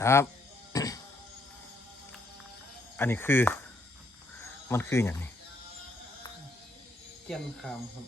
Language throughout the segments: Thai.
ครับ อันนี้คือ มันคืออย่างนี้เกียนคามครับ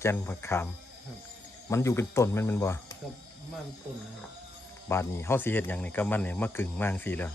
แกนผักขาม ครับมันอยู่เป็นต้นมันเป็นบ่กับม่านต้นนะครับบาดนี้เฮาสิเฮ็ดหยังนี่กับมันเนี่ยมากึ่งมางสีแล้ว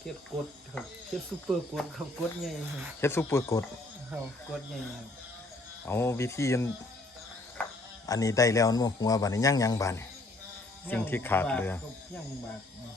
เกียดกดครับเกียดซุปเปอร์กดครับกดใหญ่ครับเฮ็ดซุปเปอร์กดครับกดใหญ่ครับเอาวิธีอันอันนี้ได้แล้วมันบ่หัวบาดนี้ย่างยังบาดนี้ สิ่งที่ขาดเหลือบาทครับย่างบาทอืม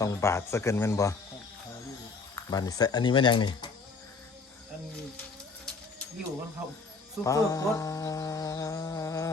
ต้องบาดซะเกินแม่นบ่ครับเขาอยู่บาดนี้ใส่อันนี้แม่นหยังนี่อันอยู่กันครับซุปปาเปอร์กด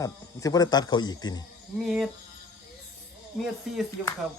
ดสิบ่ได้ตัดเขาอีกตินี่เมียดเมียดสี่สิบครับ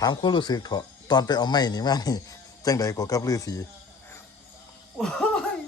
ถามความรู้สึกเถอะตอนไปเอาไม้นี่มานี่จังใดกว่ากับฤาษีโอ้ย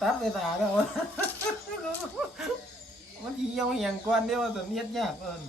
ตัดไปตาแล้วมันทีเหี่ยวอย่างก่อนเดียวแต่เมียดยากเอิน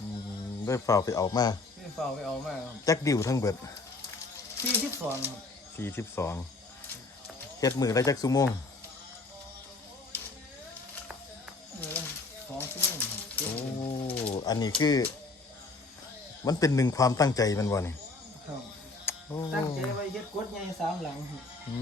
อืมได้ฝ่าวไปเอามานี่เฝ้าไปเอามาครับจักดิวทั้งเบิดสี่สิบสองครับ42เฮ็ดมือได้จักชั่วโมงเดือนละสองชั่วโมงครับโอ้อันนี้คือ มันเป็นหนึ่งความตั้งใจมันวะนี่ครับโอ้ตั้งใจไว้เฮ็ดกดใหญ่สามหลังครับอื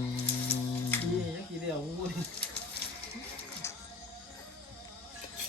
มนี่ยักกี่เดียววุ้ย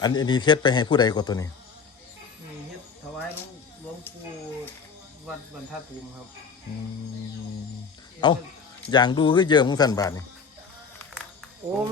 อันอันนี้เทศไปให้ผู้ใดกว่าตัวนี้นี่ หลวงปู่วัดบรรทัดตูมครับอืมเอาอย่างดูก็เยอะมึงสันบาทนี่โอ้ม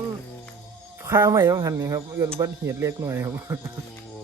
พาใหม่ต้องหันนี่ครับเกิดอุบัติเหตุเล็กหน่อยครับ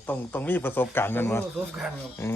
ต้องต้องมีประสบการณ์แมันวะประสบการณ์ครับอื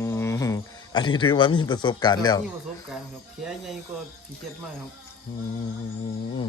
มอันนี้ถือว่ามีประสบการณ์แล้วมีประสบการณ์ครับแผลใหญ่ก็ผีเจ็ดมากครับอืม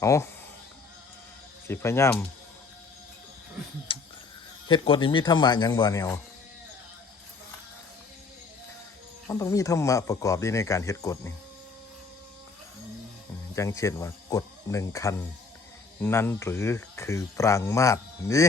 เอาสิพยายามเฮ็ดกฎนี่มีธรรมะหยังบ่เนี่ยเอา มันต้องมีธรรมะประกอบดีในการเฮ็ดกฎนี่อย่างเช่นว่ากฎหนึ่งคัน นั้นหรือคือปรางมาสนี่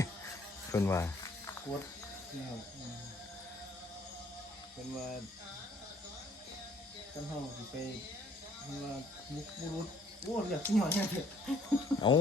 เพิ่นว่ากดนี่ครับอืมเป็นว่ากันห้องสิไปเป็นว่ามุกบุรุษโอ้อยากกินหอยเนี่ยเถอะเอ้า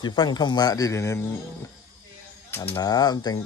สิฟังธรรมะดิเดี๋ยวนี้อันนะมันจัง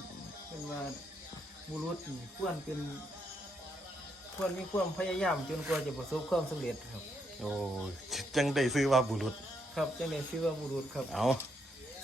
เป็นว่าบุรุษนี่ควรเป็น ควรมีความพยายามจนกว่าจะประสบความสำเร็จครับ โอ้จังได้ซื้อว่าบุรุษ ครับจังได้ชื่อว่าบุรุษครับเอา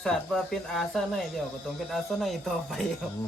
ศาสตร์ว่าเป็นอาซาไนเดียวก็ต้องเป็นอาซาไนต่อไปครับ อื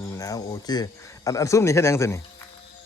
มนะโอเค อันอันซุ่มนี่เฮ็ดหยังสินี่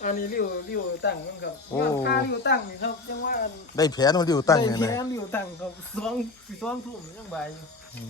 อันนี้ริ้วริ้วตั้งมันครับโอ้ยอดค่าริ้วตั้งนี่ครับจังว่าอันได้แผนมาอยู่ตั้งได้เนี่ยแค่นะริ้วตั้งครับสองสองทุ่มยังบ่ายอยู่อื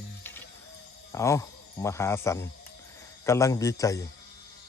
มเอามหาสันกำลังดีใจ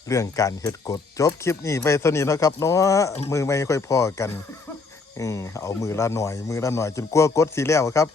เรื่องการเฮ็ดกฎจบคลิปนี้ไปสนิทนะครับเนาะมือไม่ค่อยพอกัน อืมเอามือละหน่อย มือละหน่อยจนกลัวกดสีแล้วครับ